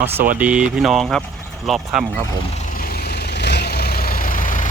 สวัสดีพี่น้องครับ รอบค่ำครับผม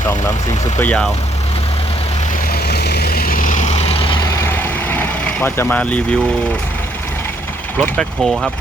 ช่องน้ำซิงซุปเปอร์ยาว ว่าจะมารีวิว รถแบ็คโฮครับ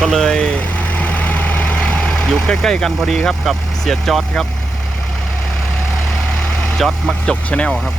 ก็เลย อยู่ใกล้ ๆ กันพอดีครับกับเสียจอดครับ จอดมักจกชาแนลครับ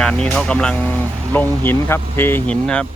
งานนี้เขากำลังลงหินครับเทหินครับ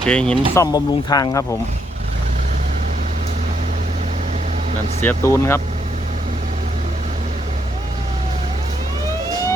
เทหินซ่อมบำรุงทางครับผมนั่นเสียตูนครับ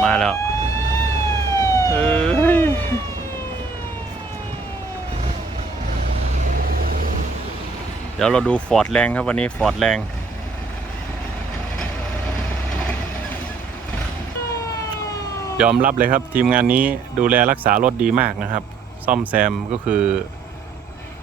มาแล้วเอ้ยเดี๋ยวเราดูฟอร์ดแรงครับวันนี้ฟอร์ดแรง ยอมรับเลยครับทีมงานนี้ดูแลรักษารถดีมากนะครับ ซ่อมแซมก็คือ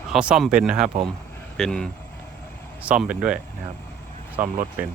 เขาซ่อมเป็นนะครับ ผมเป็นซ่อมเป็นด้วยนะครับ ซ่อมรถเป็น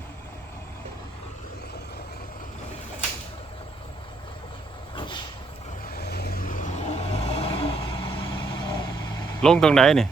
ลงตรงไหนนี่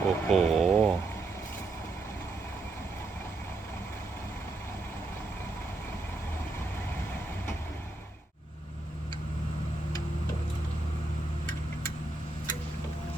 โอ้โห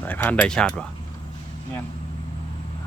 สายพันธุ์ไดชาติวะเนี่ย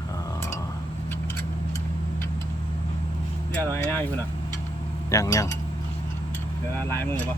อ๋อเรียกอะไรง่ายคุณอะยังยังเดี๋ยวลายมือป่ะ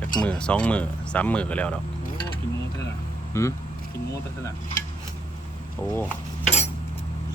จากมือสองมือสามมือก็แล้วดอกโอ้กินมูเท่านั้นหืมกินมูเท่านั้นโอ้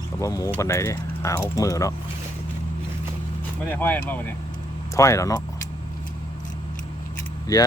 กระเพาะหมูปันไหนดิหาหกมือเนาะไม่ได้ห้อยกันป่ะวันนี้ถ้อยแล้วเนาะเหลือ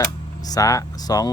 สาสอง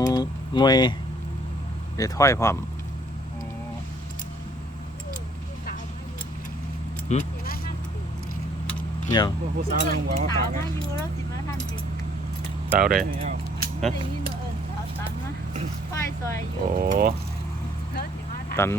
หน่วย เหลือถ้อยพร้อมโอ้ยังผู้สาวนึงบอกว่าสาฝาวกไงมาอยู่แล้วสิมาทันสิตาวได้ไม่เอาได้ยินว่าเอิญสาวตันมาคอยซอยอยู่โอ้แล้วสิมาทัตัน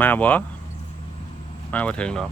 มาบ่มาบ่ถึงดอก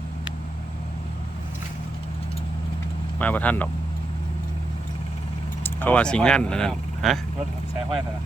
มาบ่ท่านดอก เขาว่าสิงานอันนั่นฮะรถใส่ห้อยเท่าไ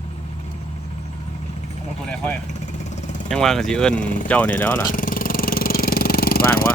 หร่รถตัวไหนห้อยยังว่ากันสิเอิ้นเจ้านี่แล้วล่ะว่างวะ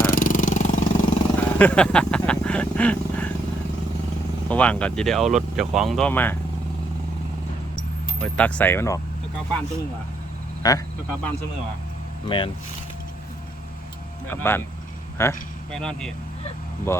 เพราะว่างก็จะได้เอารถเจ้าของตัวมาไปตักใส่มันออก ตัวกลับบ้านตัวมึงวะฮะ ตัวกลับบ้านตัวมึงวะแมน กลับบ้านฮะแม่นอนเหตุบ่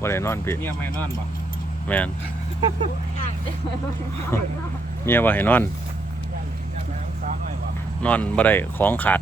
บ่ได้นอนพี่เมียแม่นอนบ่แมนอ่างเต็มเมียว่าให้นอน อยากไปหาสาวห น่อยบ่นอนบ่ได้ของขาด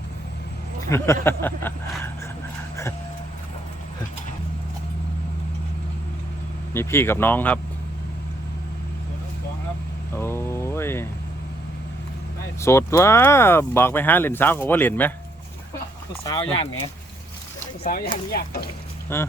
นี่พี่กับน้องครับส่วนรถสองครับโอ้ยได้สดว่าบอกไปหาเล่นสาวก็ว่าเล่นไหมผู้สาวย่านไหมผู้สาวย่านยากเออ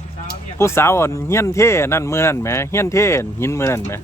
ผู้สาวเมียผู้สาวอ่อนเฮี้ยนเท่นั่นมือนั่นไหมเฮี้ยนเท่หินมือนั่นไหม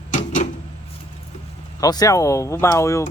เขาแซวผู้เบาอยู่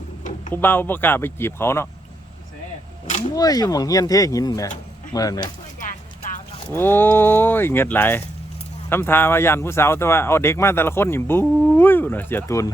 ผู้เบาประกล้าศไปจีบเขาเนาะเซ่โอ้ยอยู่หมองเฮี้ยนเท่หินไหมมือนั่นไหมผู้ยานสาวเนาะโอ้ยเงือดไหลทำทามายันผู้สาวแต่ว่าเอาเด็กมาแต่ละคนนี่บุ้ยเนาะเสียตุน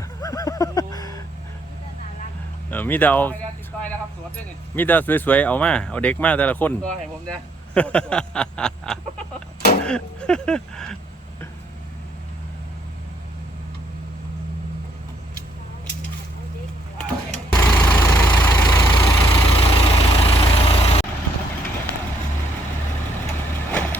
เออมีแต่เอาติดต่อยแล้วครับสวนด้วยนี่มีแต่สวยๆเอามา เอาเด็กมาแต่ละคนตัวให้ผมเนี่ย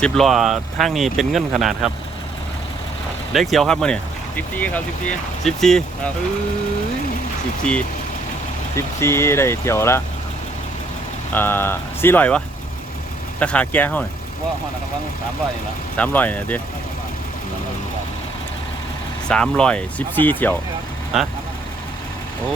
สิบล้อทางนี้เป็นเงินขนาดครับ เด็กเขียวครับมื่อนี่สิบสี่ครับสิบสี่สิบสี่ครับเอ้ยสิบสี่สิบสี่ได้เที่ยวละอ่าสี่ร้อยวะราคาแก้เท่าไหร่ว่าห้องนะครับว่าสามร้อยนี่ละสามร้อยเนี่ยดิสามร้อยสิบสี่เที่ยวฮะโอ้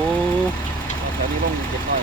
แถวนี้ลงเจ็ดร้อย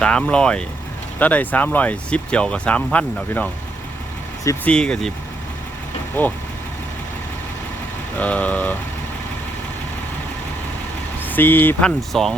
สามร้อย ถ้าได้สามร้อยสิบเที่ยวกับสามพันเนาะพี่น้องสิบสี่กับสิบโอ้เอ่อสี่พันสอง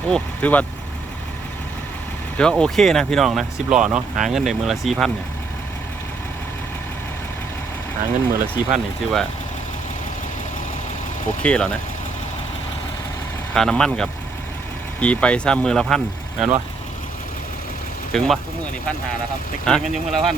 โอ้ ถือว่าถือว่าโอเคนะพี่น้องนะสิบล้อเนาะหาเงินในมือละสี่พันเนี่ยหาเงินมือละสี่พันเนี่ยถือว่า โอเคแล้วนะค่าน้ำมันกับปีไปซ้ำมือละพันนั่นวะ ถึงปะ ทุกมือนี่พันหาแล้วครับตะฮะกี้มันอยุ่มือละพัน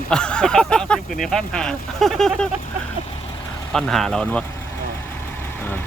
สามสิบคืนนี่พันหาปัญหาเราอันวะอ่า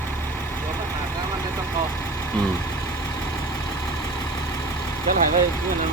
เดี๋ยวพันหาแล้วมันได้ต้องพออืมจะหายไปเมื่อนึง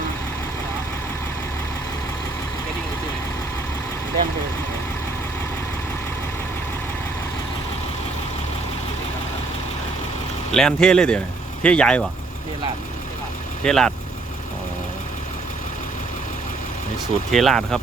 แค่นี้ก็คือแดงไปแลนเท่เลยเดี๋ยวนี้เท่ใหญ่ปะเทลาดเทลาดเทลาดอ๋อ นี่สูตรเทลาดครับ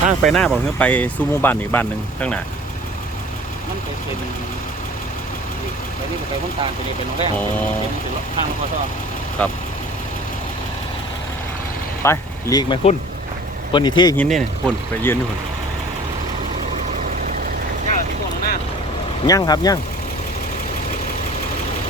ทางไปหน้าบอกคือไปซูโมบ้านอีกบ้านหนึ่งข้างหน้า มันก็เป็นไปนี่ก็ไปพ้นตาลไปนี่เป็นโรงแรมอ๋อเป็นเป็นทางพอชอบครับ ไปลีกไหมคุณคนอีเท่หินนี่นี่คุณไปยืนนี่คุณ ย่าที่ตัวหน้า ยั่งครับยั่ง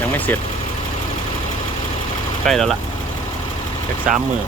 ยังไม่เสร็จ ใกล้แล้วล่ะอีกสามมือ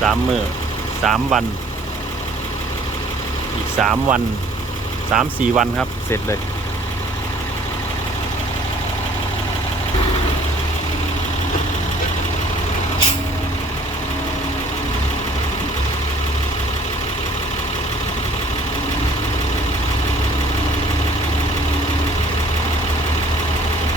สามมือสามวัน อีกสามวันสามสี่วันครับ เสร็จเลย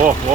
โอ้โห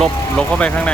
ลบ ลงเข้าไปข้างใน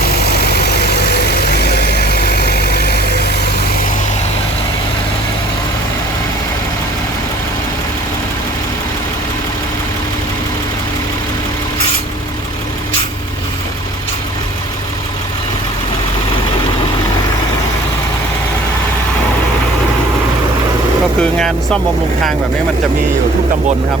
คืองานซ่อมบำรุงทางแบบนี้มันจะมีอยู่ทุกตำบลครับ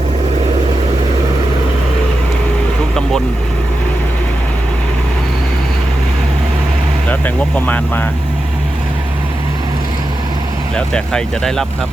ทุกตำบล แล้วแต่งบประมาณมา แล้วแต่ใครจะได้รับครับ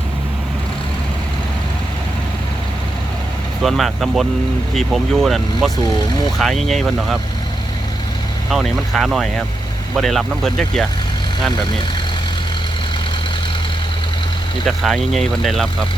ส่วนมากตำบลที่ผมอยู่นั่นบ่สู่มู่ขายใหญ่ๆเพิ่นหรอกครับเท่านี้มันขาหน่อยครับบ่ได้รับน้ำเพิ่นจักเกียงานแบบนี้ มีแต่ขาใหญ่ๆเพิ่นได้รับครับ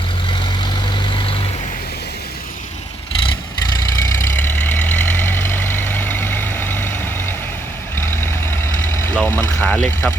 เรามันขาเล็กครับ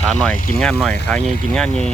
ขาหน่อยกินงานหน่อย ขาใหญ่กินงานใหญ่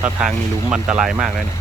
ถ้าทางมีหลุมมันอันตรายมากเลยเนี่ย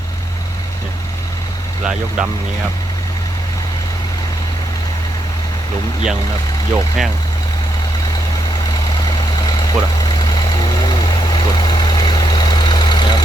ลายกดำอย่างนี้ครับ หลุมเอียงครับ โยกแห้งปวดอะปวดนี่ยครับ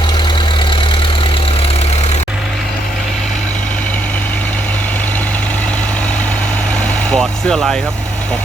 ฟอร์ดเสื้อลายครับ6,600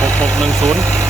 6610ต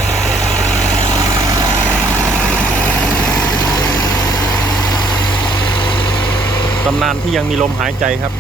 ำนานที่ยังมีลมหายใจครับ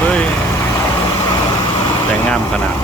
เฮ้ย แต่งงามขนาด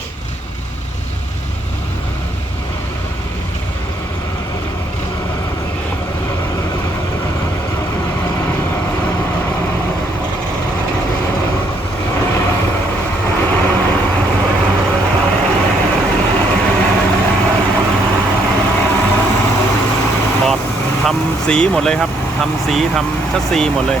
ำ สีหมดเลยครับทำสีทำชัดซีหมดเลย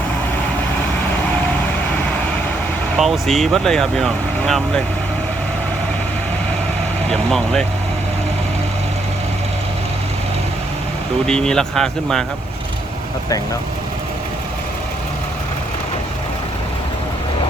เป่าสีเบิดเลยครับพี่น้องงามเลยเยี่ยมมองเลย ดูดีมีราคาขึ้นมาครับถ้าแต่งแล้ว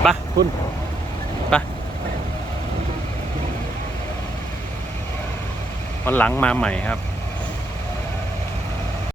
ไปะคุณไปะวันหลังมาใหม่ครับ